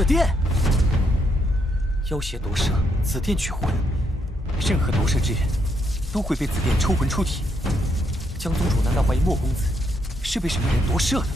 紫殿，妖邪夺舍，紫殿取魂，任何夺舍之人，都会被紫殿抽魂出体。江宗主难道怀疑莫公子是被什么人夺舍的？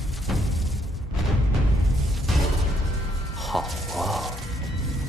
好啊，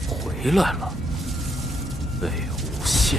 回来了，魏无羡。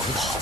想跑？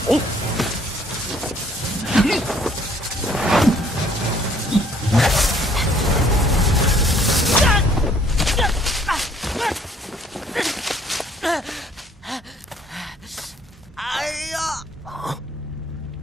哎呀！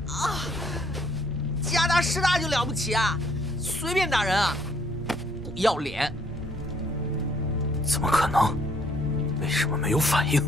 啊！家大势大就了不起啊，随便打人啊，不要脸！怎么可能？为什么没有反应？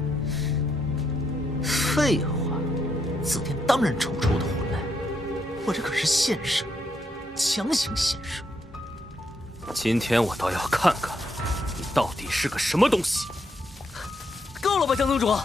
废话，紫电当然抽不出我的魂来，我这可是现世，强行现世。今天我倒要看看，你到底是个什么东西！够了吧，江宗主，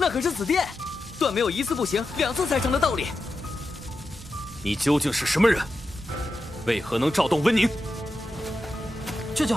那可是紫电，断没有一次不行，两次才成的道理。你究竟是什么人？为何能召动温宁？舅舅……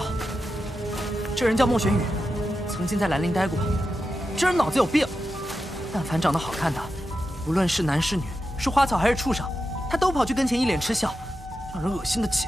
这人叫莫玄宇，曾经在兰陵待过。这人脑子有病，但凡长得好看的，无论是男是女，是花草还是畜生，他都跑去跟前一脸嗤笑，让人恶心的紧。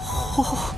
哦，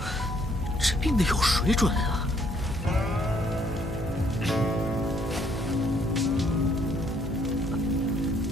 这病得有水准啊！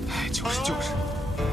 哎，就是就是，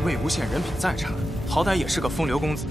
魏无羡人品再差，好歹也是个风流公子，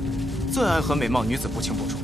最爱和美貌女子不清不楚。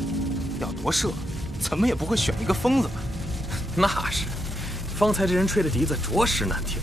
要夺舍，怎么也不会选一个疯子吧？那是，方才这人吹的笛子着实难听，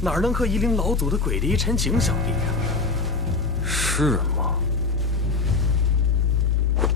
哪能和夷陵老祖的鬼离陈情相比啊？是吗？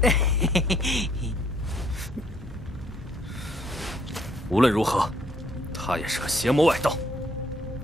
无论如何，他也是个邪魔外道，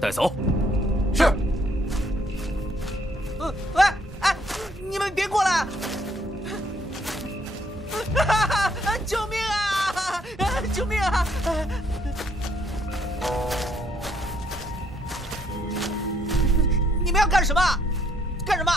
带走。是。呃，你们要干什么？干什么？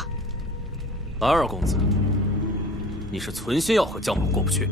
蓝二公子，你是存心要和江某过不去？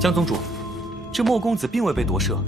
江宗主，这莫公子并未被夺舍，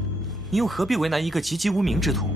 你又何必为难一个籍籍无名之徒？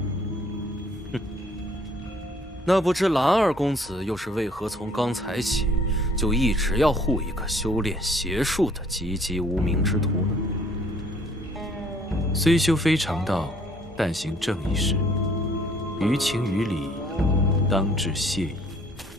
哼，那不知蓝二公子又是为何从刚才起就一直要护一个修炼邪术的籍籍无名之徒呢？虽修非常道，但行正义事，于情于理，当致谢意。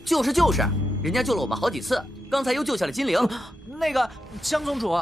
就是就是，人家救了我们好几次，刚才又救下了金陵。那个江宗主，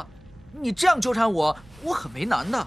你这样纠缠我，我很为难的。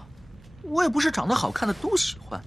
我也不是长得好看的都喜欢，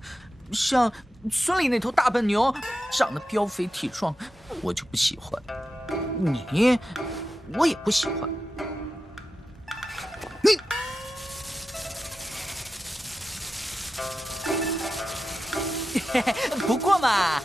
像村里那头大笨牛，长得膘肥体壮，我就不喜欢。你，我也不喜欢。不过嘛，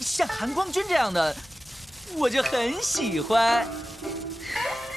像韩光君这样的。我就很喜欢，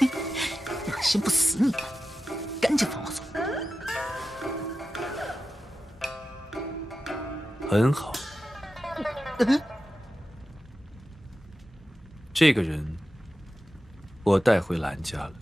恶心不死你们，赶紧放我走。很好，这个人我带回兰家了。